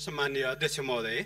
सम्मान्य अध्यक्ष महोदय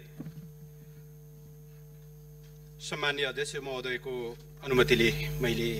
सम्मान्य अध्यक्ष महोदयको अनुमतिले मैले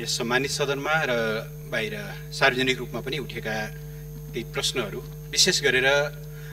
यस सम्मानित सदनमा र बाहिर सार्वजनिक रूपमा पनि उठेका केही प्रश्नहरू विशेष गरेर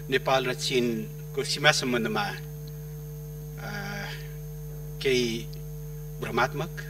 नेपाल र चिनको सीमा सम्बन्धमा केही भ्रमात्मक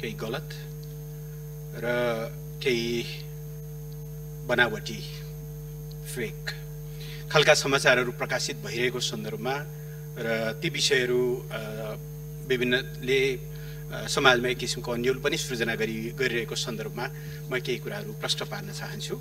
केही गलत र केही बनावटी फेक खालका समाचारहरू प्रकाशित भइरहेको सन्दर्भमा र ती विषयहरू विभिन्नले समाजमा एक किसिमको अन्यल पनि सृजना गरी गरिरहेको सन्दर्भमा म केही कुराहरू प्रश्न पार्न चाहन्छु।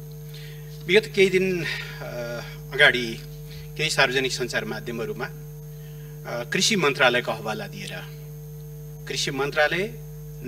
विगत केही दिन अगाडि केही सार्वजनिक सञ्चार माध्यमहरूमा कृषि मन्त्रालयको हवाला दिएर कृषि मन्त्रालय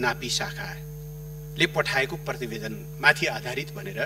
नापी शाखाले पठाएको प्रतिवेदनमाथि आधारित भनेर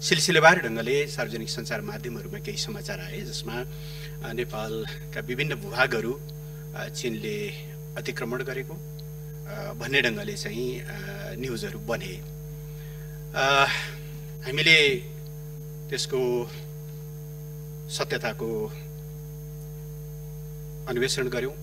सिलसिलेवार ढङ्गले सार्वजनिक सञ्चार माध्यमहरूमा केही समाचार आए जसमा नेपालका विभिन्न भूभागहरू चिनले अतिक्रमण गरेको भन्ने ढङ्गले चाहिँ न्युजहरू बने। हामीले त्यसको सत्यताको अन्वेषण गऱ्यौँ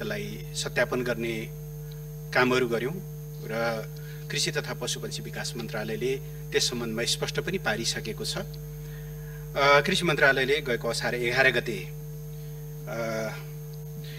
त्यसलाई सत्यापन गर्ने कामहरू गऱ्यौँ र कृषि तथा पशुपन्छी विकास मन्त्रालयले त्यस सम्बन्धमा स्पष्ट पनि पारिसकेको छ। कृषि मन्त्रालयले गएको असार एघार गते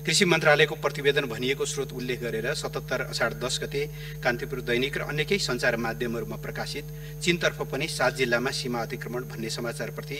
कृषि मन्त्रालयको प्रतिवेदन भनिएको स्रोत उल्लेख गरेर सतहत्तर असार दस गते कान्तिपुर दैनिक र अन्य केही सञ्चार माध्यमहरूमा प्रकाशित चीनतर्फ पनि सात जिल्लामा सीमा अतिक्रमण भन्ने समाचारप्रति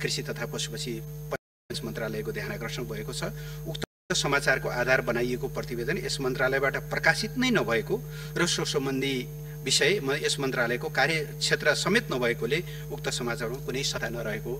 कृषि तथा पशुपन्छी विकास मन्त्रालयको ध्यान आकर्षण भएको छ। उक्त समाचारको आधार बनाइएको प्रतिवेदन यस मन्त्रालयबाट प्रकाशित नै नभएको र सो सम्बन्धी विषय म यस मन्त्रालयको कार्यक्षेत्र समेत नभएकोले उक्त समाचारमा कुनै सत्ता नरहेको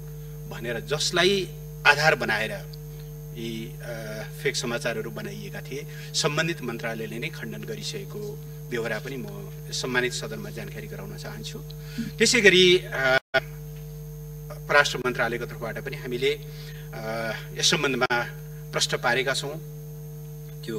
भनेर जसलाई आधार बनाएर यी फेक समाचारहरू बनाइएका थिए सम्बन्धित मन्त्रालयले नै खण्डन गरिसकेको बेहोरा पनि म सम्मानित सदनमा जानकारी गराउन चाहन्छु। त्यसै गरी परराष्ट्र मन्त्रालयको तर्फबाट पनि हामीले यस सम्बन्धमा प्रश्न पारेका छौँ। त्यो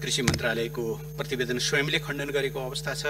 कृषि मन्त्रालयको प्रतिवेदन स्वयंले खण्डन गरेको अवस्था छ।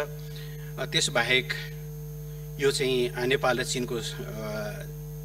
त्यसबाहेक यो चाहिँ नेपाल र चिनको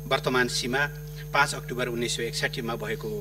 वर्तमान सीमा पाँच अक्टोबर उन्नाइस सय एकसाठीमा भएको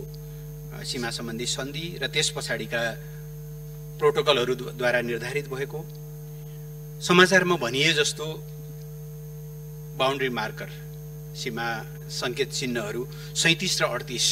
सीमा सम्बन्धी सन्धि र त्यस पछाडिका प्रोटोकलहरूद्वारा निर्धारित भएको। समाचारमा भनिए जस्तो बााउन्ड्री मार्कर सीमा सङ्केत चिन्हहरू सैँतिस र अडतिस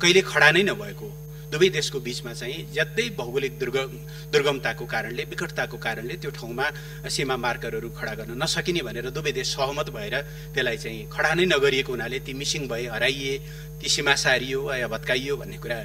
कहिले खडा नै नभएको दुवै देशको बिचमा चाहिँ ज्यादै भौगोलिक दुर्गम दुर्गमताको कारणले विकटताको कारणले त्यो ठाउँमा सीमा मार्करहरू खडा गर्न नसकिने भनेर दुवै देश सहमत भएर त्यसलाई चाहिँ खडा नै नगरिएको हुनाले ती मिसिङ भए हराइए ती सीमा सारियो या भत्काइयो भन्ने कुरा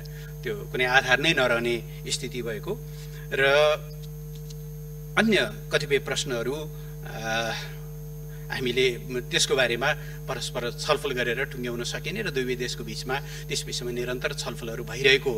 त्यो कुनै आधार नै नरहने स्थिति भएको। र अन्य कतिपय प्रश्नहरू हामीले त्यसको बारेमा परस्पर छलफल गरेर टुङ्ग्याउन सकिने र दुवै देशको बिचमा त्यस विषयमा निरन्तर छलफलहरू भइरहेको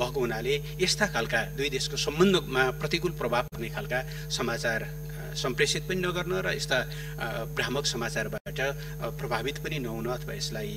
भएको हुनाले यस्ता खालका दुई देशको सम्बन्धमा प्रतिकूल प्रभाव पर्ने खालका समाचार सम्प्रेषित पनि नगर्न र यस्ता भ्रामक समाचारबाट प्रभावित पनि नहुन अथवा यसलाई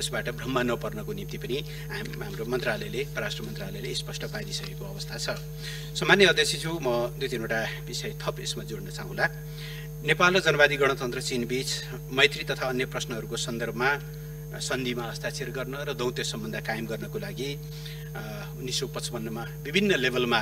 यसबाट भ्रममा नपर्नको निम्ति पनि हाम- हाम्रो मन्त्रालयले परराष्ट्र मन्त्रालयले स्पष्ट पारिसकेको अवस्था छ। सामान्य अध्यक्षज्यू म दुई तिनवटा विषय थप यसमा जोड्न चाहँला। नेपाल र जनवादी गणतन्त्र चीनबीच मैत्री तथा अन्य प्रश्नहरूको सन्दर्भमा सन्धिमा हस्ताक्षर गर्न र दौत्य सम्बन्ध कायम गर्नको लागि उन्नाइस सौ पचपन्नमा विभिन्न लेभलमा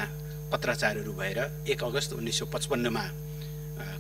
पत्राचारहरू भएर एक अगस्त उन्नाइस सौ पचपन्नमा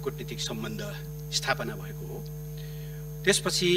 कुटनीतिक सम्बन्ध स्थापना भएको हो। त्यसपछि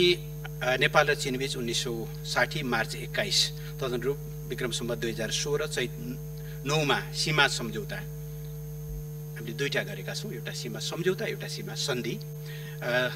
नेपाल र चीनबीच उन्नाइस सौ साठी मार्च एक्काइस तदनुरूप विक्रम सम्बत दुई हजार सोह्र चैत नौमा सीमा सम्झौता हामीले दुईवटा गरेका छौँ एउटा सीमा सम्झौता एउटा सीमा सन्धि।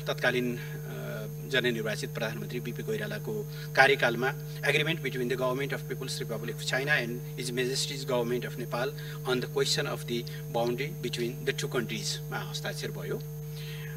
तत्कालीन जननिर्वाचित प्रधानमन्त्री बिपी कोइरालाको कार्यकालमा agreement between the Government of People's Republic of China and His Majesty's Government of Nepal on the question of the boundary between the two कन्ट्रिजमा हस्ताक्षर भयो।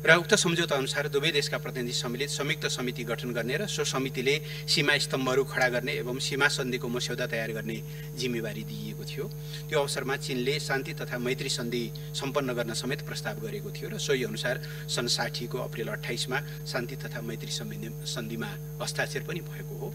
र उक्त सम्झौता अनुसार दुवै देशका प्रतिनिधि सम्मिलित संयुक्त समिति गठन गर्ने र सो समितिले सीमा स्तम्भहरू खडा गर्ने एवं सीमा सन्धिको मस्यौदा तयार गर्ने जिम्मेवारी दिइएको थियो। त्यो अवसरमा चीनले शान्ति तथा मैत्री सन्धि सम्पन्न गर्न समेत प्रस्ताव गरेको थियो र सोही अनुसार सन् साठीको अप्रेल अठाइसमा शान्ति तथा मैत्री सन्धिमा हस्ताक्षर पनि भएको हो।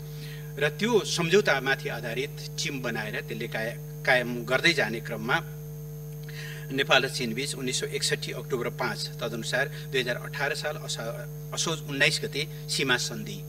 र त्यो सम्झौतामाथि आधारित टिम बनाएर त्यसले काय कायम गर्दै जाने क्रममा नेपाल र चिनबीच उन्नाइस सौ एकसट्ठी अक्टोबर पाँच तदनुसार दुई हजार अठार साल असा असोज उन्नाइस गते सीमा सन्धि।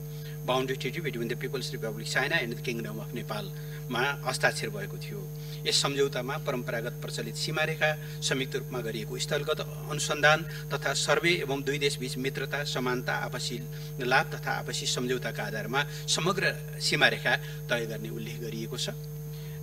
Boundary treaty between the People's Republic China and the Kingdom of नेपालमा हस्ताक्षर भएको थियो। यस सम्झौतामा परम्परागत प्रचलित सीमारेखा संयुक्त रूपमा गरिएको स्थलगत अनुसन्धान तथा सर्वे एवं दुई देशबीच मित्रता समानता आपसी लाभ तथा आपसी सम्झौताका आधारमा समग्र सीमारेखा तय गर्ने उल्लेख गरिएको छ।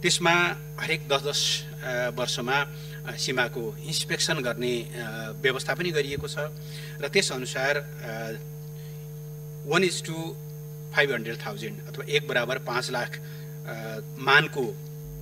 त्यसमा हरेक दस दस वर्षमा सीमाको इन्सपेक्सन गर्ने व्यवस्था पनि गरिएको छ। र त्यसअनुसार one is to five hundred thousand अथवा एक बराबर पाँच लाख मानको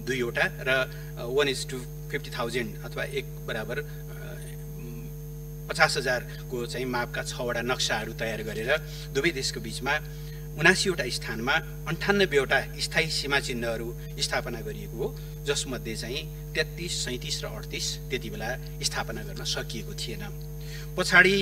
दुईवटा र one is to fifty thousand अथवा एक बराबर पचास हजारको चाहिँ मापका छवटा नक्साहरू तयार गरेर दुवै देशको बिचमा उनासीवटा स्थानमा अन्ठानब्बेवटा स्थायी सीमा चिन्हहरू स्थापना गरिएको हो जसमध्ये चाहिँ तेत्तिस सैँतिस र अडतिस त्यति बेला स्थापना गर्न सकिएको थिएन। पछाडि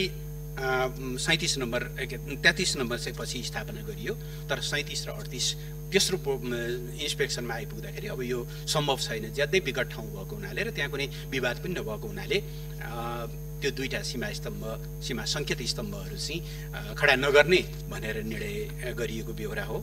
सैँतिस नम्बर तेत्तिस नम्बर चाहिँ पछि स्थापना गरियो तर सैँतिस र अडतिस तेस्रो इन्सपेक्सनमा आइपुग्दाखेरि अब यो सम्भव छैन। ज्यादै विकट ठाउँ भएको हुनाले र त्यहाँ कुनै विवाद पनि नभएको हुनाले त्यो दुईवटा सीमा स्तम्भ सीमा सङ्केत स्तम्भहरू चाहिँ खडा नगर्ने भनेर निर्णय गरिएको बेहोरा हो।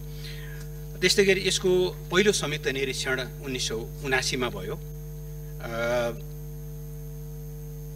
त्यस्तै गरी यसको पहिलो संयुक्त निरीक्षण उन्नाइस सौ उनासीमा भयो।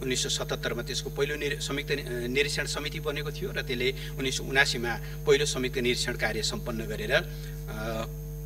उन्नाइस सौ सतहत्तरमा त्यसको पहिलो निर संयुक्त निरीक्षण समिति बनेको थियो र त्यसले उन्नाइस सौ उनासीमा पहिलो संयुक्त निरीक्षण कार्य सम्पन्न गरेर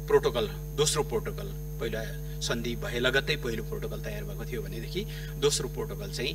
प्रोटोकल दोस्रो प्रोटोकल पहिला सन्धि भए लगत्तै पहिलो प्रोटोकल तयार भएको थियो भनेदेखि दोस्रो प्रोटोकल चाहिँ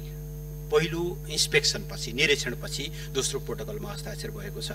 पहिलो इन्सपेक्सनपछि निरीक्षणपछि दोस्रो प्रोटोकलमा हस्ताक्षर भएको छ।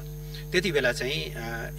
त्यति बेला चाहिँ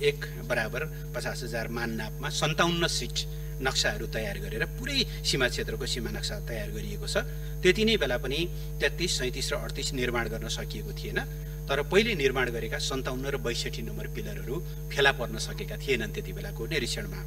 एक बराबर पचास हजार माननापमा सन्ताउन्न सिट नक्साहरू तयार गरेर पुरै सीमा क्षेत्रको सीमा नक्सा तयार गरिएको छ। त्यति नै बेला पनि तेत्तिस सैँतिस र अडतिस निर्माण गर्न सकिएको थिएन। तर पहिले निर्माण गरेका सन्ताउन्न र बैसठी नम्बर पिलरहरू फेला पर्न सकेका थिएनन् त्यति बेलाको निरीक्षणमा।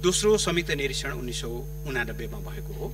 दोस्रो संयुक्त निरीक्षण उन्नाइस सौ उनानब्बेमा भएको हो।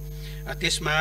त्यसमा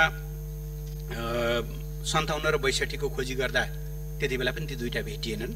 सन्ताउन्न र बैसठीको खोजी गर्दा त्यति बेला पनि ती दुईवटा भेटिएनन्।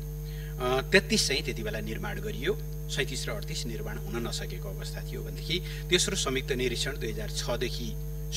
तेत्तिस चाहिँ त्यति बेला निर्माण गरियो। सैँतिस र अडतिस निर्माण हुन नसकेको अवस्था थियो भनेदेखि तेस्रो संयुक्त निरीक्षण दुई हजार छदेखि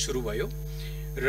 सुरु भयो र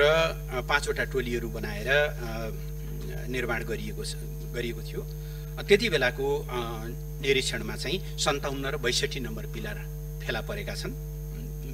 पाँचवटा टोलीहरू बनाएर निर्माण गरिएको गरिएको थियो। त्यति बेलाको निरीक्षणमा चाहिँ सन्ताउन्न र बैसठी नम्बर पिलर फेला परेका छन्।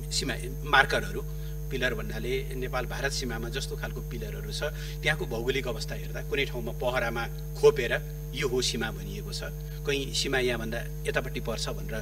सीमा मार्करहरू। पिलर भन्नाले नेपाल भारत सीमामा जस्तो खालको पिलरहरू छ। त्यहाँको भौगोलिक अवस्था हेर्दा कुनै ठाउँमा पहरामा खोपेर यो हो सीमा भनिएको छ। कहीँ सीमा यहाँभन्दा यतापट्टि पर्छ भनेर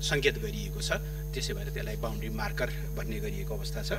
सङ्केत गरिएको छ। त्यसै भएर त्यसलाई बााउन्ड्री मार्कर भन्ने गरिएको अवस्था छ।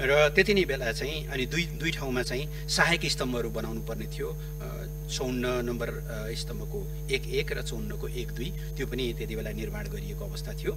र त्यति नै बेला चाहिँ अनि दुई दुई ठाउँमा चाहिँ सहायक स्तम्भहरू बनाउनु पर्ने थियो। चौन्न नम्बर स्तम्भको एक एक र चौन्नको एक दुई। त्यो पनि त्यति बेला निर्माण गरिएको अवस्था थियो।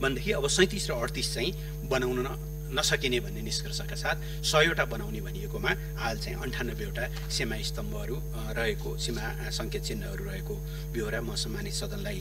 भनेदेखि अब सैँतिस र अडतिस चाहिँ बनाउन नसकिने भन्ने निष्कर्षका साथ सयवटा बनाउने भनिएकोमा हाल चाहिँ अन्ठानब्बेवटा सीमा स्तम्भहरू रहेको सीमा सङ्केत चिन्हहरू रहेको बेहोरा म सम्मानित सदनलाई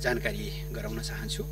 जानकारी गराउन चाहन्छु।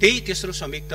त्यही तेस्रो संयुक्त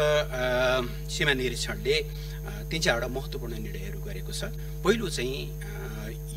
सीमा निरीक्षणले तिन चारवटा महत्त्वपूर्ण निर्णयहरू गरेको छ। पहिलो चाहिँ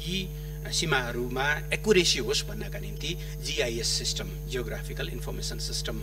यी सीमाहरूमा एकुरेसी होस् भन्नका निम्ति GIS system geographical information system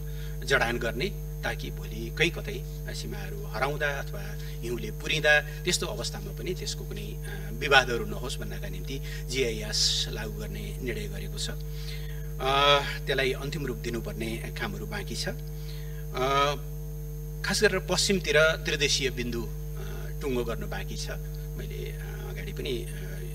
जडान गर्ने ताकि भोलि कहीँ कतै सीमाहरू हराउँदा अथवा हिउँले पुरिँदा त्यस्तो अवस्थामा पनि त्यसको कुनै विवादहरू नहोस् भन्नका निम्ति जिआइएस लागू गर्ने निर्णय गरेको छ। त्यसलाई अन्तिम रूप दिनुपर्ने कामहरू बाँकी छ। खास गरेर पश्चिमतिर त्रिदेशीय बिन्दु टुङ्गो गर्न बाँकी छ। मैले अगाडि पनि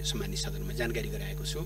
सम्मानित सदनमा जानकारी गराएको छु।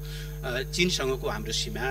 चिनसँगको हाम्रो सीमा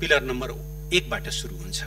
पिलर नम्बर एकबाट सुरु हुन्छ।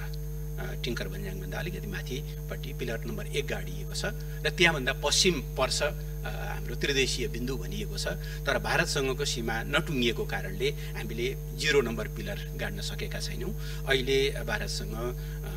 टिङ्कर भन्ज्याङभन्दा अलिकति माथिपट्टि पिलर नम्बर एक गाडिएको छ र त्यहाँभन्दा पश्चिम पर्छ हाम्रो त्रिदेशीय बिन्दु भनिएको छ। तर भारतसँगको सीमा नटुङ्गिएको कारणले हामीले जिरो नम्बर पिलर गाड्न सकेका छैनौँ। अहिले भारतसँग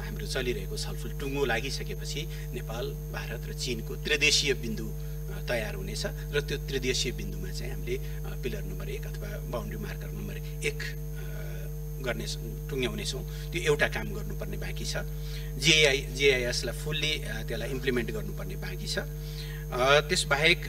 हाम्रो चलिरहेको छलफल टुङ्गो लागिसकेपछि नेपाल भारत र चिनको त्रिदेशीय बिन्दु तयार हुनेछ र त्यो त्रिदेशीय बिन्दुमा चाहिँ हामीले पिलर नम्बर एक अथवा बााउन्ड्री मार्कर नम्बर एक गर्ने टुङ्ग्याउनेछौँ। त्यो एउटा काम गर्नुपर्ने बाँकी छ। जिआई जिआइएसलाई फुल्ली त्यसलाई इम्प्लिमेन्ट गर्नुपर्ने बाँकी छ। त्यसबाहेक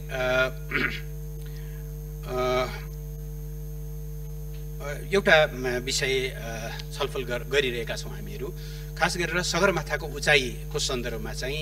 एउटा विषय छलफल गरिरहेका छौँ हामीहरू। खास गरेर सगरमाथाको उचाइको सन्दर्भमा चाहिँ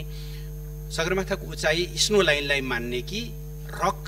सगरमाथाको उचाइ स्नो लाइनलाई मान्ने कि रक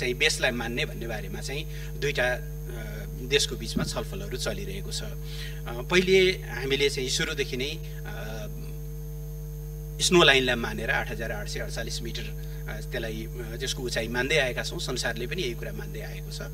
चाहिँ बेसलाई मान्ने भन्ने बारेमा चाहिँ दुईवटा देशको बिचमा छलफलहरू चलिरहेको छ। पहिले हामीले चाहिँ सुरुदेखि नै स्नो लाइनलाई मानेर आठ हजार आठ सय अडचालिस मिटर त्यसलाई त्यसको उचाइ मान्दै आएका छौँ। संसारले पनि यही कुरा मान्दै आएको छ।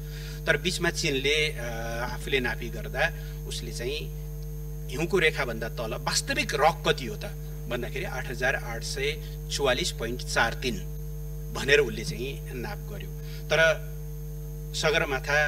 तर बिचमा चिनले आफूले नापी गर्दा उसले चाहिँ हिउँको रेखाभन्दा तल वास्तविक रक कति हो त? भन्दाखेरि आठ हजार आठ सय चौवालिस पोइन्ट चार तिन भनेर उसले चाहिँ नाप गर्यो। तर सगरमाथा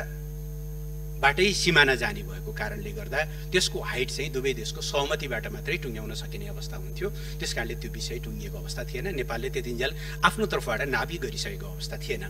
बाटै सिमाना जाने भएको कारणले गर्दा त्यसको हाइट चाहिँ दुवै देशको सहमतिबाट मात्रै टुङ्ग्याउन सकिने अवस्था हुन्थ्यो। त्यस कारणले त्यो विषय टुङ्गिएको अवस्था थिएन। नेपालले त्यतिन्जेल आफ्नो तर्फबाट नापी गरिसकेको अवस्था थिएन।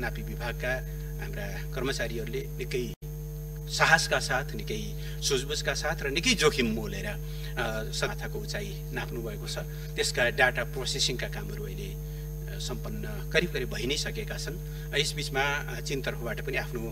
नापी विभागका हाम्रा कर्मचारीहरूले निकै साहसका साथ निकै सुझबुझका साथ र निकै जोखिम मोलेर माथाको उचाइ नाप्नु भएको छ। त्यसका डाटा प्रोसेसिङका कामहरू अहिले सम्पन्न करिब करिब भइ नै सकेका छन्। यसबिचमा चिन तर्फबाट पनि आफ्नो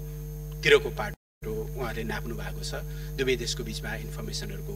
तिरको पाटो उहाँले नाप्नु भएको छ। दुवै देशको बिचमा इन्फर्मेसनहरूको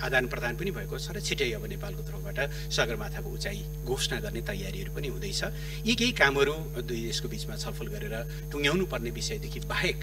आदान प्रदान पनि भएको छ र छिटै अब नेपालको तर्फबाट सगरमाथाको उचाइ घोषणा गर्ने तयारीहरू पनि हुँदैछ। यी केही कामहरू दुई देशको बिचमा छलफल गरेर टुङ्ग्याउनु पर्ने विषयदेखि बाहेक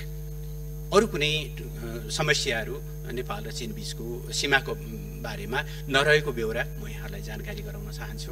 अरू कुनै समस्याहरू नेपाल र चिन बिचको सीमाको बारेमा नरहेको बेहोरा म यहाँलाई जानकारी गराउन चाहन्छु।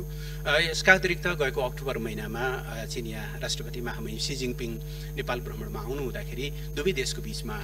यसका अतिरिक्त गएको अक्टोबर महिनामा चिनिया राष्ट्रपति महामहिम सी जिङपिङ नेपाल भ्रमणमा आउनु हुँदाखेरि दुवै देशको बिचमा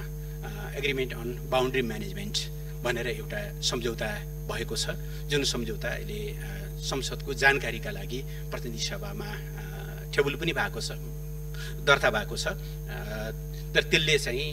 एग्रिमेन्ट अन बााउन्ड्री म्यानेजमेन्ट भनेर एउटा सम्झौता भएको छ जुन सम्झौता अहिले संसदको जानकारीका लागि प्रतिनिधि सभामा टेबल पनि भएको छ दर्ता भएको छ तर त्यसले चाहिँ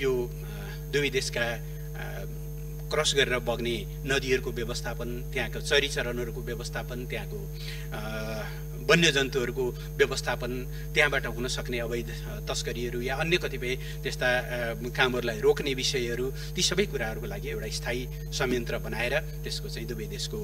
यो दुवै देशका क्रस गरेर बग्ने नदीहरूको व्यवस्थापन त्यहाँको चरीचरणहरूको व्यवस्थापन त्यहाँको वन्यजन्तुहरूको व्यवस्थापन त्यहाँबाट हुन सक्ने अवैध तस्करीहरू या अन्य कतिपय त्यस्ता कामहरूलाई रोक्ने विषयहरू ती सबै कुराहरूको लागि एउटा स्थायी संयन्त्र बनाएर त्यसको चाहिँ दुवै देशको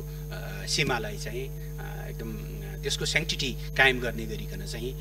सीमालाई चाहिँ एकदम त्यसको सेङ्टिटी कायम गर्ने गरिकन चाहिँ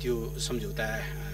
त्यो सम्झौता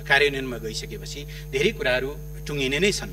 कार्यान्वयनमा गइसकेपछि धेरै कुराहरू टुङ्गिने नै छन्।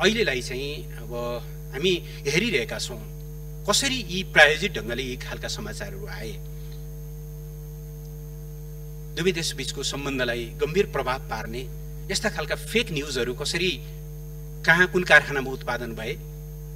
अहिलेलाई चाहिँ अब हामी हेरिरहेका छौँ कसरी यी प्रायोजित ढङ्गले यी खालका समाचारहरू आए? दुवै देशबिचको सम्बन्धलाई गम्भीर प्रभाव पार्ने यस्ता खालका फेक न्युजहरू कसरी कहाँ कुन कारखानामा उत्पादन भए?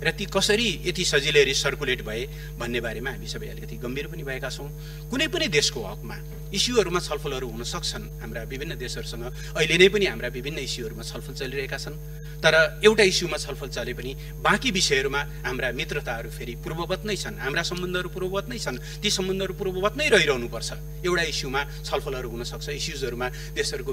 र ती कसरी यति सजिलै सर्कुलेट भए भन्ने बारेमा हामी सबै अलिकति गम्भीर पनि भएका छौँ। कुनै पनि देशको हकमा इस्युहरूमा छलफलहरू हुन सक्छन् हाम्रा विभिन्न देशहरूसँग। अहिले नै पनि हाम्रा विभिन्न इस्युहरूमा छलफल चलिरहेका छन्। तर एउटा इस्युमा छलफल चले पनि बाँकी विषयहरूमा हाम्रा मित्रताहरू फेरि पूर्ववत नै छन्। हाम्रा सम्बन्धहरू पूर्ववत नै छन्। ती सम्बन्धहरू पूर्ववत नै रहिरहनुपर्छ। एउटा इस्युमा छलफलहरू हुनसक्छ इस्युजहरूमा देशहरूको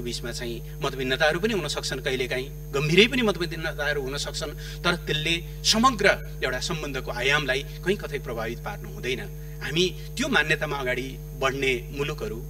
बिचमा चाहिँ मतभिन्नताहरू पनि हुन सक्छन्। कहिलेकाहीँ गम्भीरै पनि मतभिन्नताहरू हुन सक्छन्। तर त्यसले समग्र एउटा सम्बन्धको आयामलाई कहीँ कतै प्रभावित पार्नु हुँदैन। हामी त्यो मान्यतामा अगाडि बढ्ने मुलुकहरू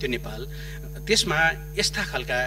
त्यो नेपाल त्यसमा यस्ता खालका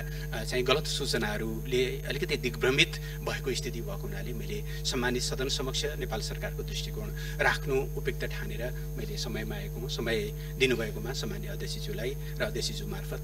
चाहिँ गलत सूचनाहरूले अलिकति दिग्भ्रमित भएको स्थिति भएको हुनाले मैले सम्मानित सदन समक्ष नेपाल सरकारको दृष्टिकोण राख्नु उपयुक्त ठानेर मैले समयमा आएको समय दिनुभएकोमा सामान्य अध्यक्षज्यूलाई र अध्यक्षज्यू मार्फत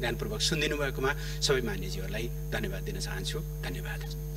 ध्यानपूर्वक सुनिदिनु भएकोमा सबै मान्यज्यूहरूलाई धन्यवाद दिन चाहन्छु। धन्यवाद।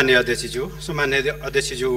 मान्य अध्यक्षज्यू सामान्य अध्यक्षज्यू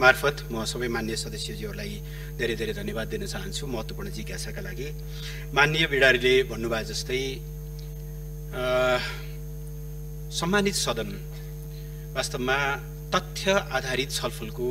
मार्फत म सबै मान्य सदस्यज्यूहरूलाई धेरै धेरै धन्यवाद दिन चाहन्छु महत्त्वपूर्ण जिज्ञासाका लागि। मान्य बिडारीले भन्नुभयो जस्तै सम्मानित सदन वास्तवमा तथ्य आधारित छलफलको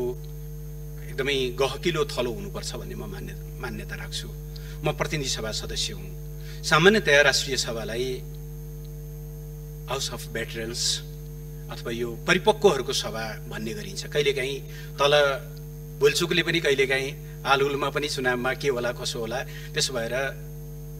एकदमै गहकिलो थलो हुनुपर्छ भन्ने म मान्य मान्यता राख्छु। म प्रतिनिधि सभा सदस्य हुँ। सामान्यतया राष्ट्रिय सभालाई हाउस अफ भेटरेन्स अथवा यो परिपक्वहरूको सभा भन्ने गरिन्छ। कहिलेकाहीँ तल भुलचुकले पनि कहिलेकाहीँ हालहुलमा पनि चुनावमा के होला कसो होला त्यसो भएर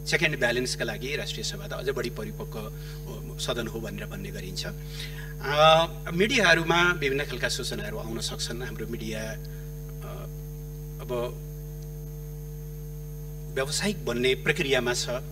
सेकेन्ड ब्यालेन्सका लागि राष्ट्रिय सभा त अझै बढी परिपक्व सदन हो भनेर भन्ने गरिन्छ। मिडियाहरूमा विभिन्न खालका सूचनाहरू आउन सक्छन्। हाम्रो मिडिया अब व्यावसायिक बन्ने प्रक्रियामा छ।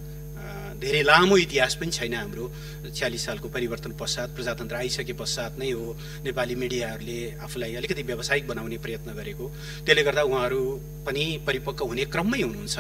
धेरै लामो इतिहास पनि छैन हाम्रो। छ्यालिस सालको परिवर्तन पश्चात प्रजातन्त्र आइसके पश्चात नै हो नेपाली मिडियाहरूले आफूलाई अलिकति व्यावसायिक बनाउने प्रयत्न गरेको। त्यसले गर्दा उहाँहरू पनि परिपक्व हुने क्रममै हुनुहुन्छ।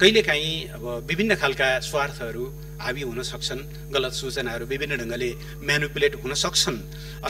कहिलेकाहीँ अब विभिन्न खालका स्वार्थहरू हाबी हुन सक्छन् गलत सूचनाहरू विभिन्न ढङ्गले म्यानुपुलेट हुन सक्छन्।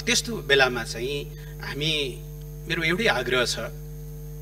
त्यस्तो बेलामा चाहिँ हामी मेरो एउटै आग्रह छ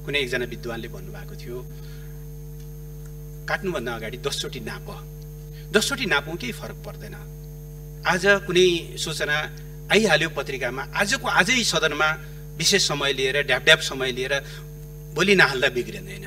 कुनै एकजना विद्वानले भन्नुभएको थियो काट्नुभन्दा अगाडि दसचोटि नाप। दसचोटि नापौँ केही फरक पर्दैन। आज कुनै सूचना आइहाल्यो पत्रिकामा आजको आजै सदनमा विशेष समय लिएर ड्याप समय लिएर बोली नहाल्दा बिग्रिँदैन।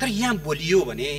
तर यहाँ बोलियो भने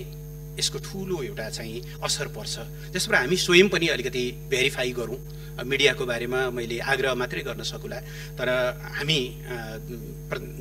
यसको ठुलो एउटा चाहिँ असर पर्छ। त्यसबाट हामी स्वयं पनि अलिकति भेरिफाई गरौँ। मिडियाको बारेमा मैले आग्रह मात्रै गर्न सकुला। तर हामी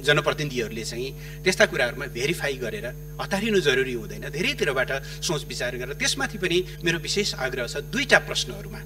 जनप्रतिनिधिहरूले चाहिँ त्यस्ता कुराहरूमा भेरिफाई गरेर हतारिनु जरुरी हुँदैन। धेरैतिरबाट सोच विचार गरेर त्यसमाथि पनि मेरो विशेष आग्रह छ दुईवटा प्रश्नहरूमा।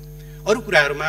अरू कुराहरूमा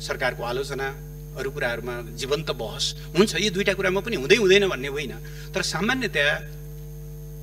सरकारको आलोचना अरू कुराहरूमा जीवन्त बहस हुन्छ। यी दुईवटा कुरामा पनि हुँदै हुँदैन भन्ने होइन। तर सामान्यतया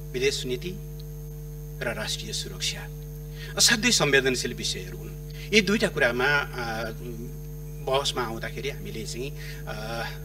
विदेश नीति र राष्ट्रिय सुरक्षा असाध्यै संवेदनशील विषयहरू हुन् यी दुईवटा कुरामा बहसमा आउँदाखेरि हामीले चाहिँ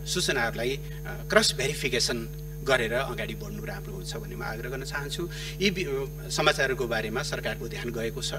सूचनाहरूलाई क्रस भेरिफिकेसन गरेर अगाडि बढ्नु राम्रो हुन्छ भन्ने म आग्रह गर्न चाहन्छु यी समाचारको बारेमा सरकारको ध्यान गएको छ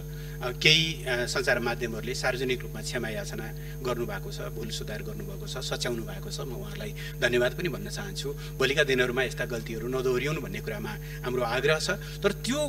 केही सञ्चार माध्यमहरूले सार्वजनिक रूपमा क्षमा याचना गर्नुभएको छ भुल सुधार गर्नुभएको छ सच्याउनु भएको छ म उहाँलाई धन्यवाद पनि भन्न चाहन्छु भोलिका दिनहरूमा यस्ता गल्तीहरू नदोहोरिउन् भन्ने कुरामा हाम्रो आग्रह छ तर त्यो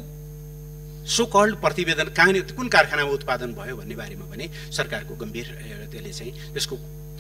सो कल्ड प्रतिवेदन कहाँनिर कुन कारखानामा उत्पादन भयो भन्ने बारेमा पनि सरकारको गम्भीर त्यसले चाहिँ त्यसको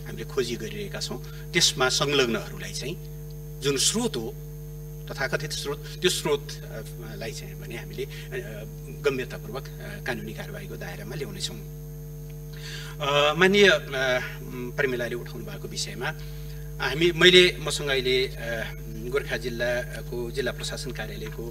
हामीले खोजी गरिरहेका छौँ। त्यसमा संलग्नहरूलाई चाहिँ जुन स्रोत हो तथाकथित स्रोत त्यो स्रोतलाई चाहिँ भने हामीले गम्भीरतापूर्वक कानुनी कारवाहीको दायरामा ल्याउनेछौँ। माननीय प्रमिलाले उठाउनु भएको विषयमा हामी मैले मसँग अहिले गोर्खा जिल्लाको जिल्ला प्रशासन कार्यालयको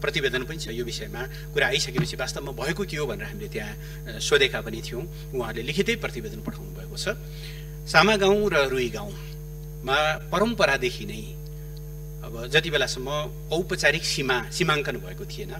प्रतिवेदन पनि छ यो विषयमा। कुरा आइसकेपछि वास्तवमा भएको के हो भनेर हामीले त्यहाँ सोधेका पनि थियौँ। उहाँहरूले लिखितै प्रतिवेदन पठाउनु भएको छ। सामा गाउँ र रुई गाउँमा परम्परादेखि नै अब जति बेलासम्म औपचारिक सीमा सीमाङ्कन भएको थिएन।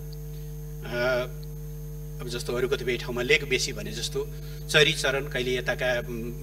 अब जस्तो अरू कतिपय ठाउँमा लेख बेसी भने जस्तो चरी चरण कहिले यताका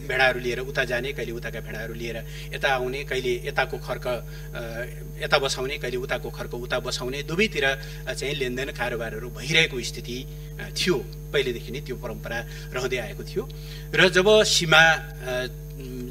भेडाहरू लिएर उता जाने कहिले उताका भेडाहरू लिएर यता आउने कहिले यताको खर्क यता बसाउने कहिले उताको खर्क उता बसाउने दुवैतिर चाहिँ लेनदेन कारोबारहरू भइरहेको स्थिति थियो। पहिलेदेखि नै त्यो परम्परा रहँदै आएको थियो। र जब सीमा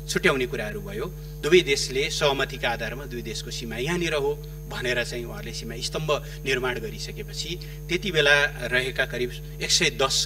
छुट्याउने कुराहरू भयो। दुवै देशले सहमतिका आधारमा दुवै देशको सीमा यहाँनिर हो भनेर चाहिँ उहाँहरूले सीमा स्तम्भ निर्माण गरिसकेपछि त्यति बेला रहेका करिब एक सय दस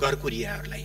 घरकुरियाहरूलाई।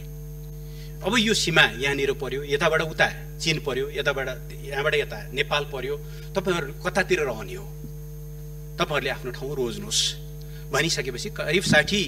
अब यो सीमा यहाँनिर पर्यो यताबाट उता चिन पर्यो यताबाट यहाँबाट यता नेपाल पर्यो तपाईँहरू कतातिर रहने हो? तपाईँहरूले आफ्नो ठाउँ रोज्नुहोस्। भनिसकेपछि करिब साठी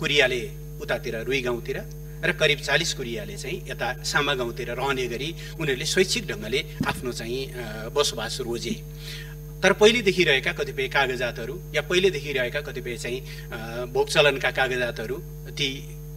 कुरियाले उतातिर रुई गाउँतिर र करिब चालिस कुरियाले चाहिँ यता सामा गाउँतिर रहने गरी उनीहरूले स्वैच्छिक ढङ्गले आफ्नो चाहिँ बसोबास रोजे। तर पहिलेदेखि रहेका कतिपय कागजातहरू या पहिलेदेखि रहेका कतिपय चाहिँ भोगचलनका कागजातहरू ती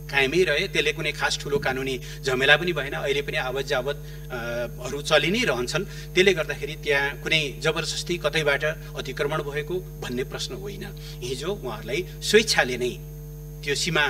कायमै रहे त्यसले कुनै खास ठुलो कानुनी झमेला पनि भएन अहिले पनि आवत जावतहरू चलि नै रहन्छन्। त्यसले गर्दाखेरि त्यहाँ कुनै जबरजस्ती कतैबाट अतिक्रमण भएको भन्ने प्रश्न होइन। हिजो उहाँहरूलाई स्वेच्छाले नै त्यो सीमा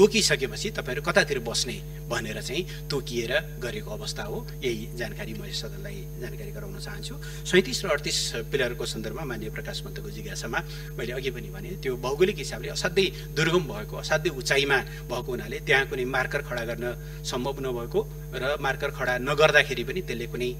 तोकिसकेपछि तपाईँहरू कतातिर बस्ने भनेर चाहिँ तोकिएर गरेको अवस्था हो। यही जानकारी म सदनलाई जानकारी गराउन चाहन्छु। सैँतिस र अडतिस पिलरको सन्दर्भमा मान्य प्रकाश मन्तको जिज्ञासामा मैले अघि पनि भने त्यो भौगोलिक हिसाबले असाध्यै दुर्गम भएको असाध्यै उचाइमा भएको हुनाले त्यहाँ कुनै मार्कर खडा गर्न सम्भव नभएको र मार्कर खडा नगर्दाखेरि पनि त्यसले कुनै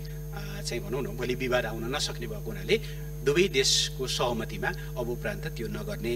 चाहिँ भनौँ न भोलि विवाद आउन नसक्ने भएको हुनाले दुवै देशको सहमतिमा अब उपरान्त त्यो नगर्ने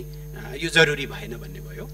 यो जरुरी भएन भन्ने भयो।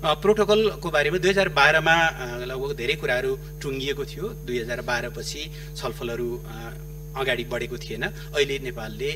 प्रोटोकलको बारेमा दुई हजार बाह्रमा लगभग धेरै कुराहरू टुङ्गिएको थियो। दुई हजार बाह्रपछि छलफलहरू अगाडि बढेको थिएन। अहिले नेपालले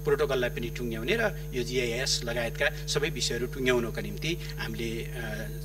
प्रोटोकललाई पनि टुङ्ग्याउने र यो जिआइएस लगायतका सबै विषयहरू टुङ्ग्याउनको निम्ति हामीले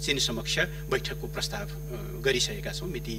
चिन समक्ष बैठकको प्रस्ताव गरिसकेका छौँ। मिति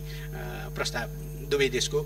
प्रस्ताव दुवै देशको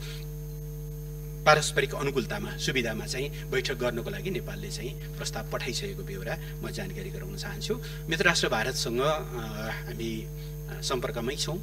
पारस्परिक अनुकूलतामा सुविधामा चाहिँ बैठक गर्नको लागि नेपालले चाहिँ प्रस्ताव पठाइसकेको बेहोरा म जानकारी गराउन चाहन्छु। मित्र राष्ट्र भारतसँग हामी सम्पर्कमै छौँ।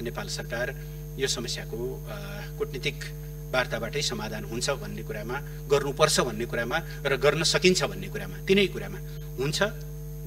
नेपाल सरकार यो समस्याको कुटनीतिक वार्ताबाटै समाधान हुन्छ भन्ने कुरामा गर्नुपर्छ भन्ने कुरामा र गर्न सकिन्छ भन्ने कुरामा तिनै कुरामा हुन्छ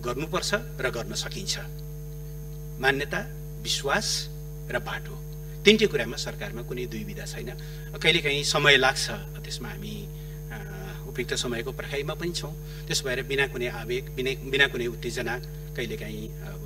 गर्नुपर्छ र गर्न सकिन्छ। मान्यता विश्वास र बाटो। तिनटै कुरामा सरकारमा कुनै दुई विधा छैन। कहिलेकाहीँ समय लाग्छ त्यसमा हामी उपयुक्त समयको पर्खाइमा पनि छौँ। त्यसो भएर बिना कुनै आवेग बिना बिना कुनै उत्तेजना कहिलेकाहीँ अब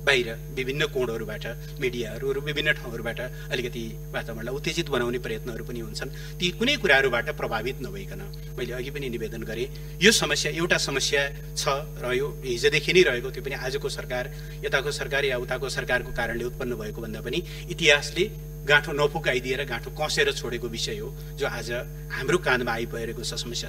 बाहिर विभिन्न कोणहरूबाट मिडियाहरू विभिन्न ठाउँहरूबाट अलिकति वातावरणलाई उत्तेजित बनाउने प्रयत्नहरू पनि हुन्छन्। ती कुनै कुराहरूबाट प्रभावित नभइकन मैले अघि पनि निवेदन गरेँ यो समस्या एउटा समस्या छ रह्यो हिजोदेखि नै रहेको त्यो पनि आजको सरकार यताको सरकार या उताको सरकारको कारणले उत्पन्न भएको भन्दा पनि इतिहासले गाँठो नफुकाइदिएर गाँठो कसेर छोडेको विषय हो जो आज हाम्रो काँधमा आइपरेको छ समस्या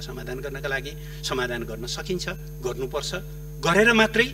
समाधान गर्नका लागि। समाधान गर्न सकिन्छ गर्नुपर्छ गरेर मात्रै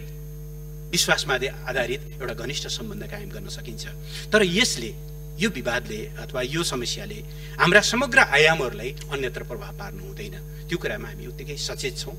विश्वासमा आधारित एउटा घनिष्ठ सम्बन्ध कायम गर्न सकिन्छ। तर यसले यो विवादले अथवा यो समस्याले हाम्रा समग्र आयामहरूलाई अन्यत्र प्रभाव पार्नु हुँदैन। त्यो कुरामा हामी उत्तिकै सचेत छौँ।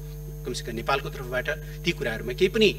कमसेकम नेपालको तर्फबाट ती कुराहरूमा केही पनि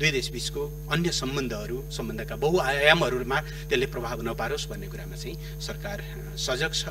दुई देशबिचको अन्य सम्बन्धहरू सम्बन्धका बहुआयामहरूमा त्यसले प्रभाव नपारोस् भन्ने कुरामा चाहिँ सरकार सजग छ।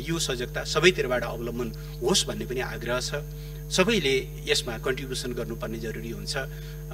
यो सजगता सबैतिरबाट अवलम्बन होस् भन्ने पनि आग्रह छ। सबैले यसमा कन्ट्रिब्युसन गर्नुपर्ने जरुरी हुन्छ।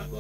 अब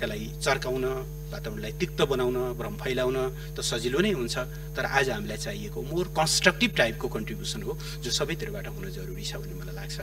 त्यसलाई चर्काउन वातावरणलाई तिक्त बनाउन भ्रम फैलाउन त सजिलो नै हुन्छ तर आज हामीलाई चाहिएको मोर कन्स्ट्रक्टिभ टाइपको कन्ट्रिब्युसन हो जो सबैतिरबाट हुन जरुरी छ भन्ने मलाई लाग्छ।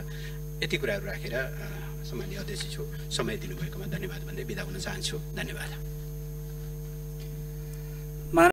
यति कुराहरू राखेर सामान्य अध्यक्ष छु। समय दिनुभएकोमा धन्यवाद भन्दै बिदा हुन चाहन्छु। धन्यवाद।